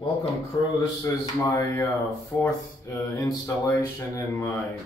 Welcome crew, this is my uh, fourth uh, installation in my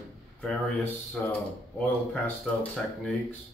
various uh, oil pastel techniques.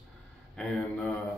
And uh,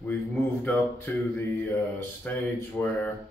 we've moved up to the uh, stage where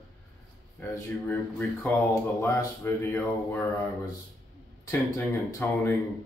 as you re recall the last video where I was tinting and toning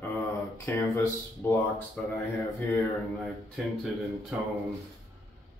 uh, canvas blocks that I have here. And I tinted and toned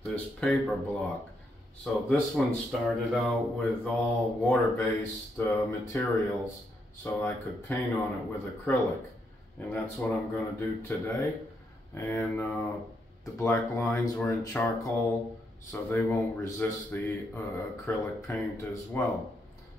this paper block. So this one started out with all water-based uh, materials so I could paint on it with acrylic. And that's what I'm going to do today. And uh, the black lines were in charcoal so they won't resist the uh, acrylic paint as well.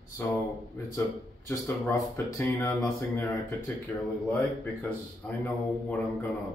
So it's a just a rough patina, nothing there I particularly like because I know what I'm going to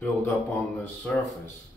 build up on this surface.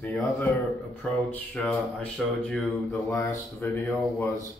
The other approach uh, I showed you the last video was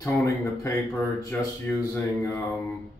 toning the paper just using um,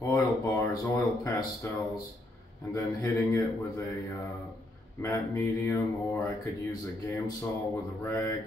oil bars, oil pastels, and then hitting it with a uh, matte medium or I could use a Gamsol with a rag.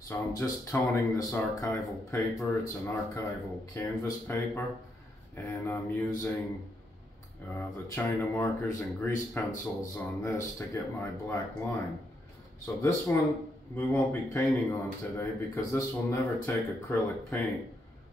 So I'm just toning this archival paper. It's an archival canvas paper and I'm using uh, the China markers and grease pencils on this to get my black line. So this one we won't be painting on today because this will never take acrylic paint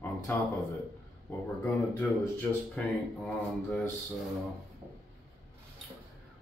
on top of it. What we're going to do is just paint on this uh,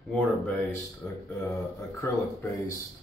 water-based, uh, uh acrylic-based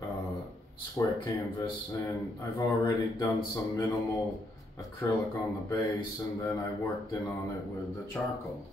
uh, square canvas and I've already done some minimal acrylic on the base and then I worked in on it with the charcoal.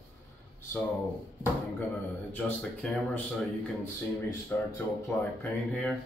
So I'm gonna adjust the camera so you can see me start to apply paint here.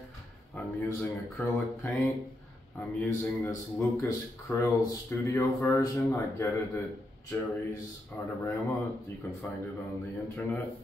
I'm using acrylic paint. I'm using this Lukas Cryl Studio version. I get it at Jerry's Artorama. You can find it on the internet.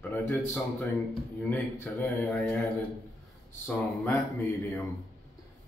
But I did something unique today. I added some matte medium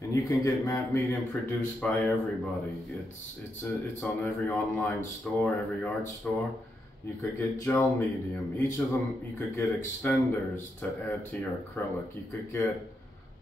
and you can get matte medium produced by everybody. It's, it's, a, it's on every online store, every art store. You could get gel medium. Each of them, you could get extenders to add to your acrylic. You could get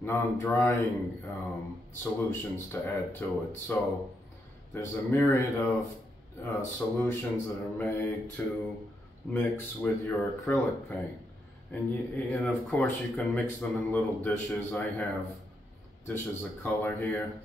non-drying um, solutions to add to it. So there's a myriad of uh, solutions that are made to mix with your acrylic paint. And, you, and of course you can mix them in little dishes. I have dishes of color here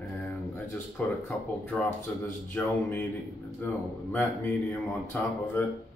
and I just put a couple drops of this gel medium, no, matte medium on top of it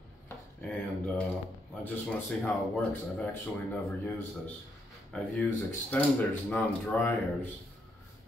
and uh, I just want to see how it works. I've actually never used this. I've used extenders, non-dryers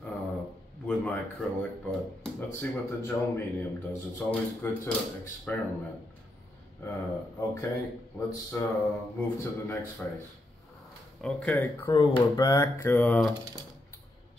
uh, with my acrylic, but let's see what the gel medium does. It's always good to experiment. Uh, okay, let's uh, move to the next phase. Okay, crew, we're back.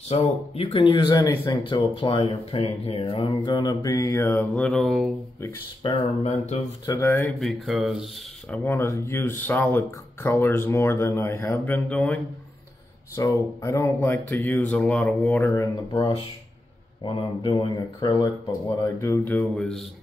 So you can use anything to apply your paint here. I'm gonna be a little experimentative today because I wanna use solid colors more than I have been doing. So I don't like to use a lot of water in the brush when I'm doing acrylic, but what I do do is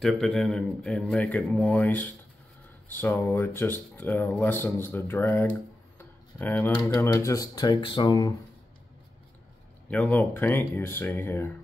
dip it in and, and make it moist so it just uh, lessens the drag. And I'm gonna just take some yellow paint you see here.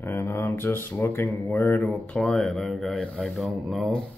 And I'm just looking where to apply it. I, I, I don't know.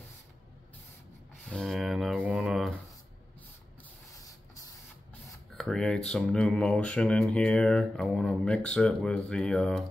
And I want to create some new motion in here. I want to mix it with the uh,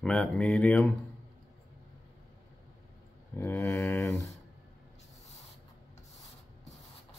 matte medium. And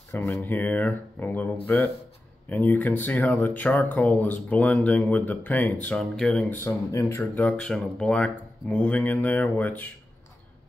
come in here a little bit and you can see how the charcoal is blending with the paint. So I'm getting some introduction of black moving in there which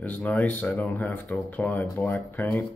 is nice. I don't have to apply black paint.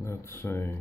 Let's see.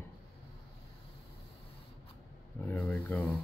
There we go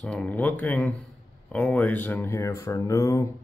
So I'm looking always in here for new,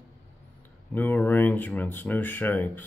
new arrangements, new shapes.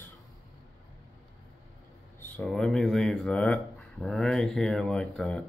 So let me leave that right here like that.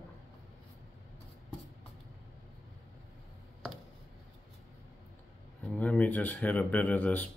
And let me just hit a bit of this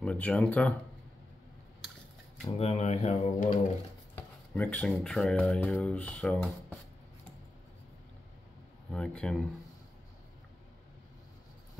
magenta. And then I have a little mixing tray I use so I can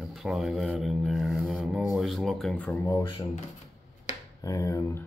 apply that in there and I'm always looking for motion. And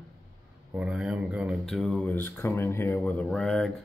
what I am going to do is come in here with a rag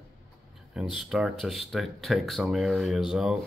and start to take some areas out.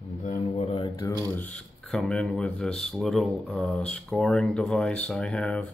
And then what I do is come in with this little uh, scoring device I have.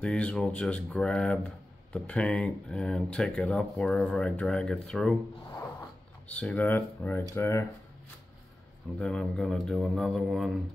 These will just grab the paint and take it up wherever I drag it through. See that right there? And then I'm going to do another one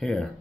here.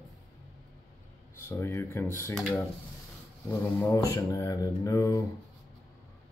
So you can see that little motion added new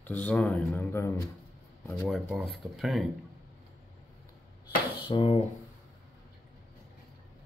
design and then I wipe off the paint. So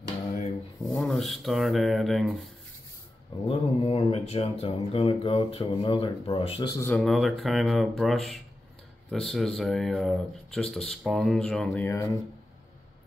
I want to start adding a little more magenta. I'm going to go to another brush. This is another kind of brush. This is a uh, just a sponge on the end.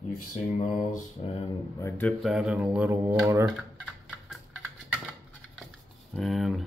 You've seen those. And I dip that in a little water. And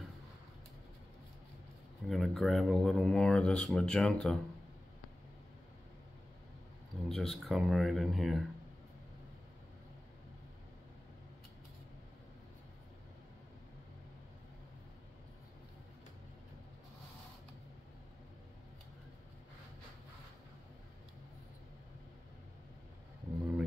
I'm going to grab a little more of this magenta. And just come right in here.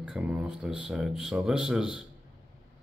Come off this edge. So this is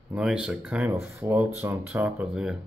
nice. It kind of floats on top of the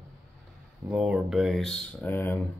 lower base and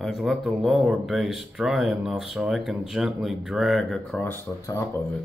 I've let the lower base dry enough so I can gently drag across the top of it.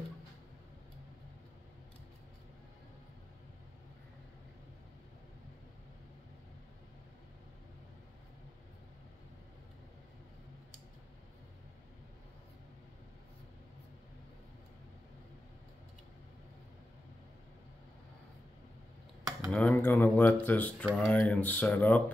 And I'm going to this dry and set up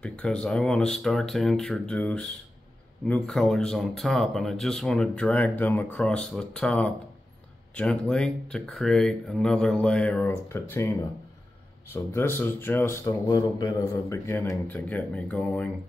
because I want to start to introduce new colors on top and I just want to drag them across the top gently to create another layer of patina. So this is just a little bit of a beginning to get me going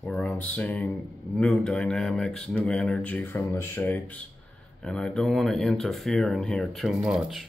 where I'm seeing new dynamics, new energy from the shapes and I don't want to interfere in here too much.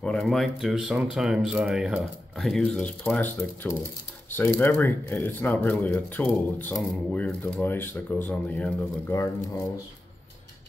What I might do, sometimes I, uh, I use this plastic tool. Save every, it's not really a tool, it's some weird device that goes on the end of a garden hose.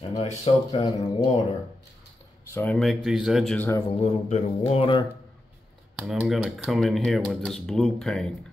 And I soak that in water. So I make these edges have a little bit of water. And I'm gonna come in here with this blue paint.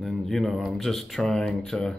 And you know, I'm just trying to,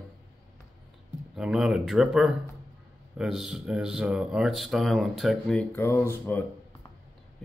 I'm not a dripper as, as uh, art style and technique goes, but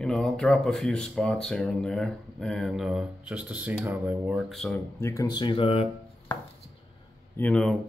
you know, I'll drop a few spots here and there and uh, just to see how they work. So you can see that, you know,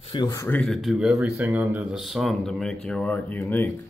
feel free to do everything under the sun to make your art unique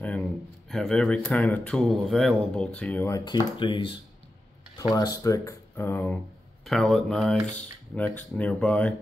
and have every kind of tool available to you. I keep these plastic um, palette knives next nearby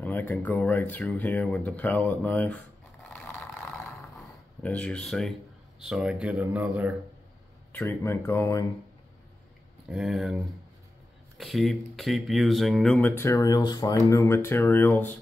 and I can go right through here with the palette knife as you see. So I get another treatment going and keep keep using new materials, find new materials,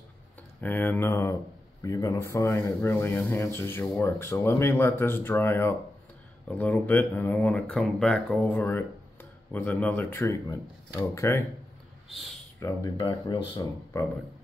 and uh, you're going to find it really enhances your work. So let me let this dry up a little bit and I want to come back over it with another treatment. Okay? I'll be back real soon. Bye-bye.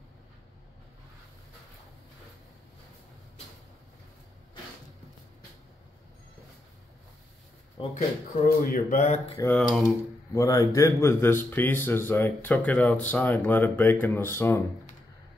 Okay, crew, you're back. Um, what I did with this piece is I took it outside, let it bake in the sun,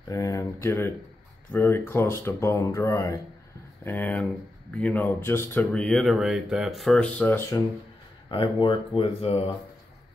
and get it very close to bone dry. And, you know, just to reiterate that first session, I worked with uh,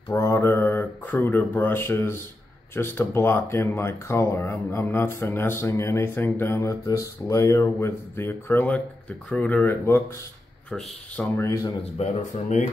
broader, cruder brushes just to block in my color. I'm, I'm not finessing anything down at this layer with the acrylic. The cruder it looks, for some reason it's better for me.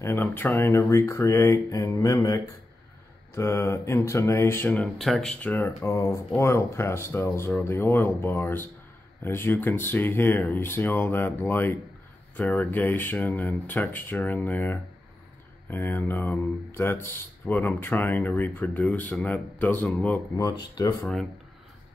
And I'm trying to recreate and mimic the intonation and texture of oil pastels or the oil bars. As you can see here, you see all that light variegation and texture in there and um, that's what I'm trying to reproduce and that doesn't look much different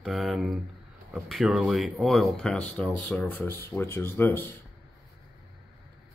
than a purely oil pastel surface which is this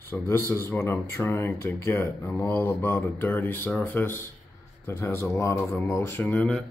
so this is what I'm trying to get I'm all about a dirty surface that has a lot of emotion in it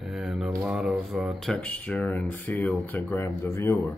and a lot of uh, texture and feel to grab the viewer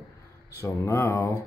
so now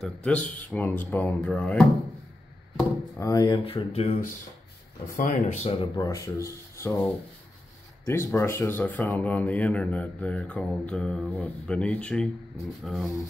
that this one's bone dry I introduce a finer set of brushes. So these brushes I found on the internet. They're called, uh, what, Benici? Um,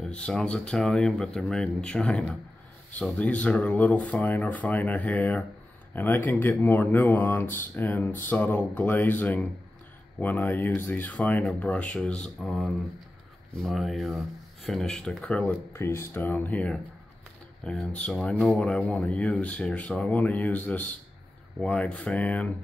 it sounds Italian, but they're made in China. So these are a little finer, finer hair. And I can get more nuance and subtle glazing when I use these finer brushes on my uh, finished acrylic piece down here. And so I know what I want to use here. So I want to use this wide fan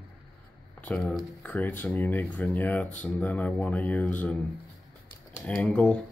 to create some unique vignettes. And then I want to use an angle,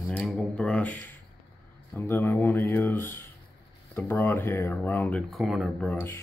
an angle brush. And then I want to use the broad hair, rounded corner brush.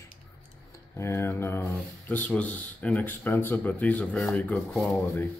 And uh, this was inexpensive, but these are very good quality.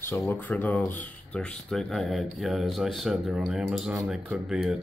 So look for those they're, they, I, I, yeah, as I said, they're on Amazon. They could be at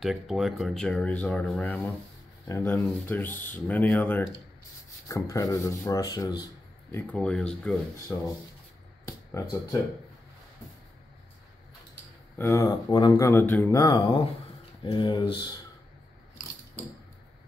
Dick Blick or Jerry's Artorama. And then there's many other competitive brushes equally as good. So that's a tip. Uh, what I'm going to do now is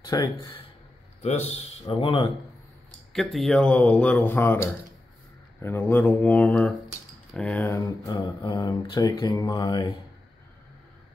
take this, I want to get the yellow a little hotter and a little warmer and uh, I'm taking my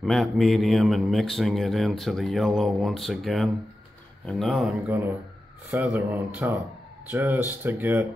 matte medium and mixing it into the yellow once again. And now I'm going to feather on top just to get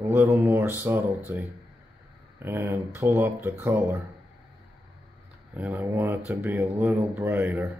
a little more subtlety and pull up the color and I want it to be a little brighter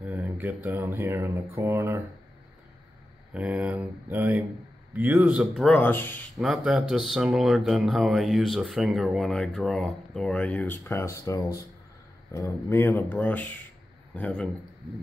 and get down here in the corner and I use a brush, not that dissimilar than how I use a finger when I draw or I use pastels. Uh, me and a brush haven't,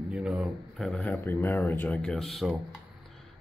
you know, had a happy marriage, I guess, so,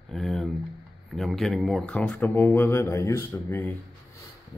and I'm getting more comfortable with it. I used to be,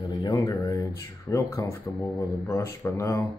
at a younger age, real comfortable with a brush, but now,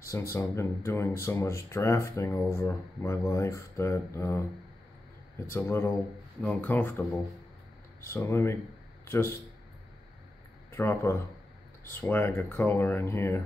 since I've been doing so much drafting over my life, that uh, it's a little uncomfortable. So let me just drop a swag of color in here.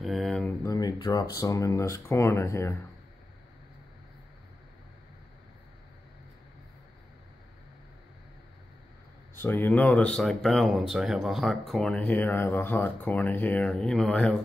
And let me drop some in this corner here. So you notice I balance. I have a hot corner here, I have a hot corner here. You know, I have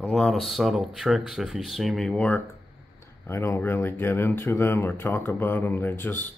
a lot of subtle tricks if you see me work. I don't really get into them or talk about them. They're just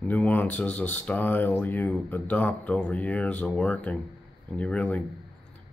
nuances a style you adopt over years of working and you really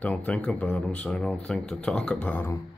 don't think about them so I don't think to talk about them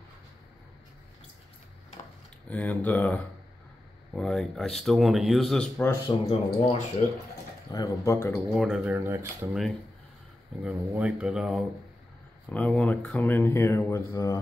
and uh, well, I, I still want to use this brush so I'm going to wash it I have a bucket of water there next to me. I'm going to wipe it out. And I want to come in here with uh,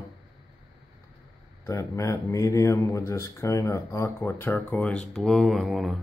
that matte medium with this kind of aqua turquoise blue. I want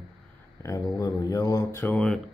to add a little yellow to it.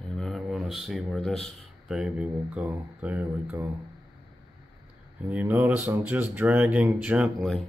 And I want to see where this baby will go. There we go. And you notice I'm just dragging gently.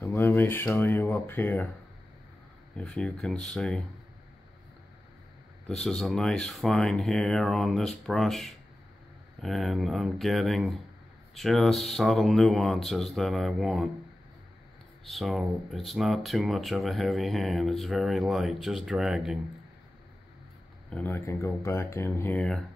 And let me show you up here if you can see this is a nice fine hair on this brush and I'm getting just subtle nuances that I want so it's not too much of a heavy hand. It's very light, just dragging. And I can go back in here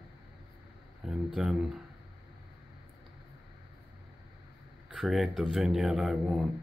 and then create the vignette I want.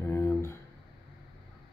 And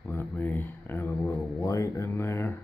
let me add a little white in there.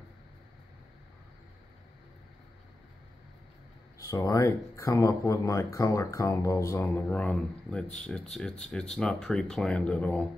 So I come up with my color combos on the run. It's it's it's it's not pre-planned at all.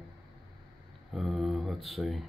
Uh, let's see.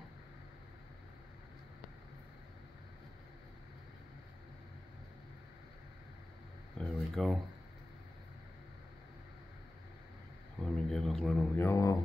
There we go. Let me get a little yellow.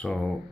So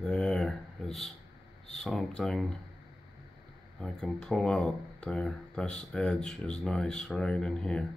there is something I can pull out there. This edge is nice right in here.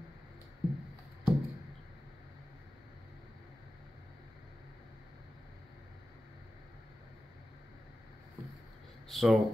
So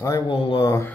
I will uh,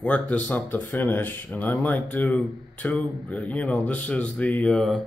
work this up to finish and I might do two, you know, this is the uh,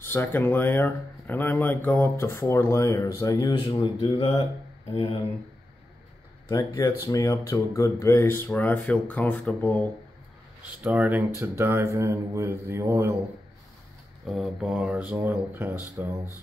second layer and I might go up to four layers. I usually do that and that gets me up to a good base where I feel comfortable starting to dive in with the oil uh, bars, oil pastels.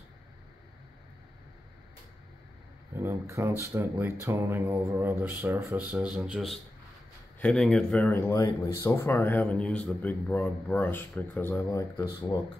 And I'm constantly toning over other surfaces and just hitting it very lightly. So far I haven't used the big broad brush because I like this look.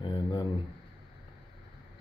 And then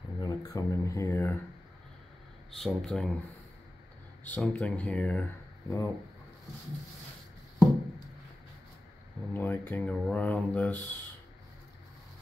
I'm gonna come in here, something, something here. No, I'm liking around this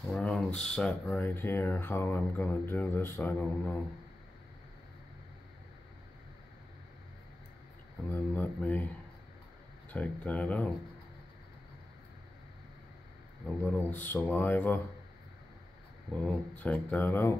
round set right here. How I'm gonna do this, I don't know. And then let me take that out. A little saliva. We'll take that out.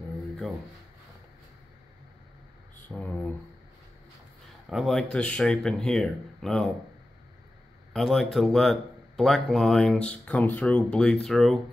There we go. So, I like this shape in here. Now, I like to let black lines come through, bleed through,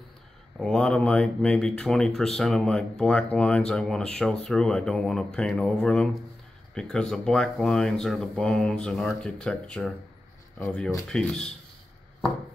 a lot of my, maybe 20% of my black lines I want to show through. I don't want to paint over them because the black lines are the bones and architecture of your piece.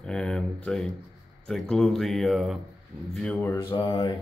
And they, they glue the uh, viewer's eye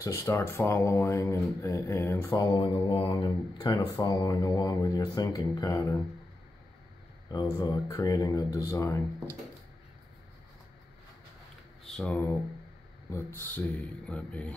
to start following and, and following along and kind of following along with your thinking pattern of uh, creating a design. So let's see, let me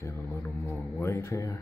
get a little more white here.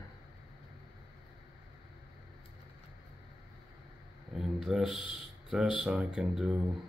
And this, this I can do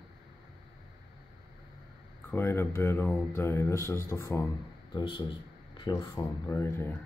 quite a bit all day. This is the fun. This is pure fun right here.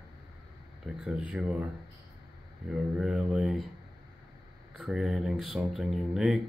Because you are, you're really creating something unique,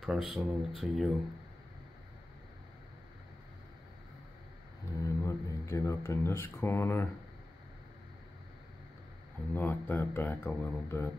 personal to you. And let me get up in this corner and knock that back a little bit.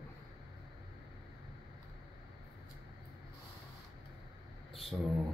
So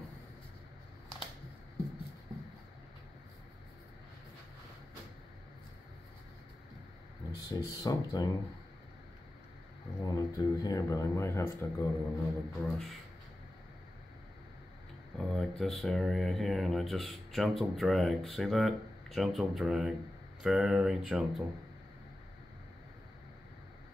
I see something I want to do here, but I might have to go to another brush. Like this area here and I just gentle drag. See that? Gentle drag. Very gentle.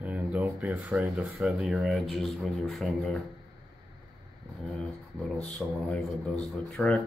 And don't be afraid to feather your edges with your finger. Yeah, little saliva does the trick.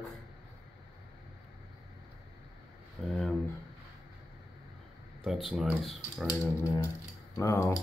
And that's nice right in there. Now,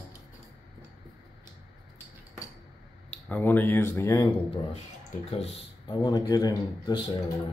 I want to use the angle brush because I want to get in this area.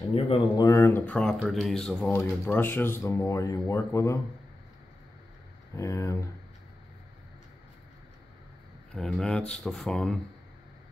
And you're going to learn the properties of all your brushes the more you work with them. And and that's the fun.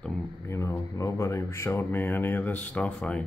The, you know, nobody showed me any of this stuff. I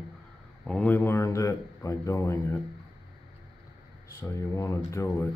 only learned it by doing it. So you want to do it.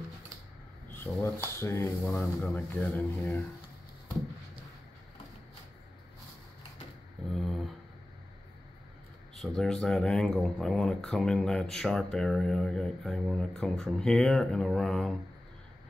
So let's see what I'm gonna get in here. Uh, so there's that angle. I want to come in that sharp area. I, I want to come from here and around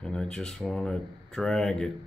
and I just want to drag it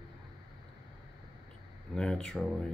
naturally.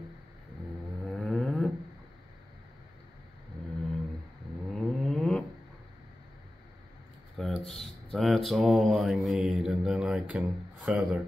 That's that's all I need and then I can feather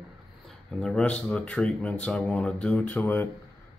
and the rest of the treatments I want to do to it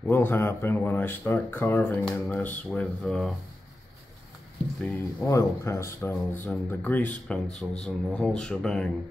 will happen when I start carving in this with uh, the oil pastels and the grease pencils and the whole shebang.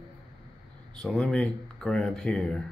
So let me grab here.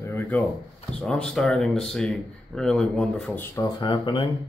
There we go. So I'm starting to see really wonderful stuff happening.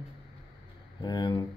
And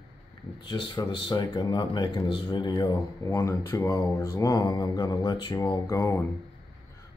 just for the sake of not making this video one and two hours long, I'm going to let you all go and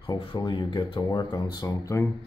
hopefully you get to work on something.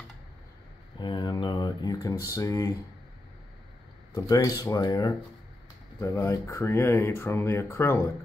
And uh, you can see the base layer that I create from the acrylic.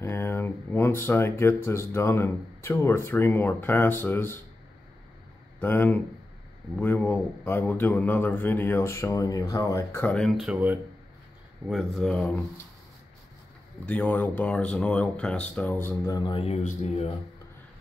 And once I get this done in two or three more passes, then we will I will do another video showing you how I cut into it with um, the oil bars and oil pastels and then I use the uh,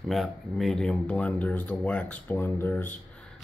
matte medium blenders, the wax blenders.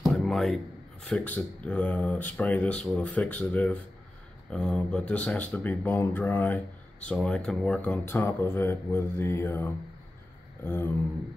I might fix it, uh, spray this with a fixative, uh, but this has to be bone dry so I can work on top of it with the, uh, um,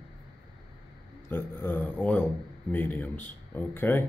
the uh, oil mediums, okay?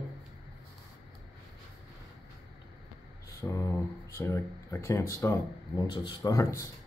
So, see, I, I can't stop once it starts.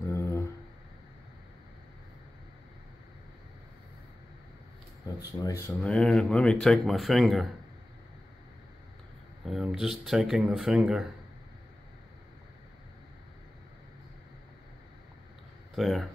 Uh, that's nice in there. Let me take my finger. I'm just taking the finger. There.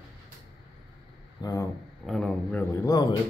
Now, I don't really love it,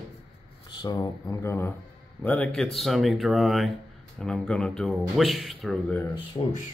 so I'm gonna let it get semi-dry and I'm gonna do a wish through there, swoosh.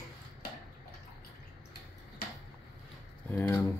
And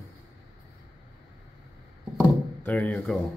there you go.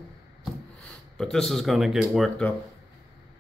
But this is gonna get worked up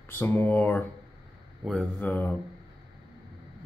some more with uh,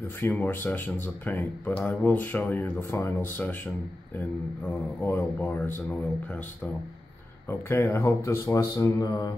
a few more sessions of paint, but I will show you the final session in uh, oil bars and oil pastel. Okay, I hope this lesson uh,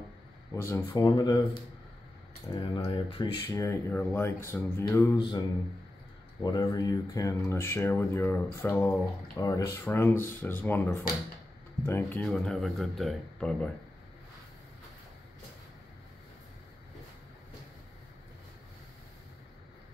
was informative and I appreciate your likes and views and whatever you can share with your fellow artist friends is wonderful. Thank you and have a good day. Bye-bye.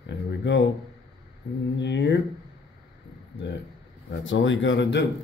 There we go. There. That's all you got to do.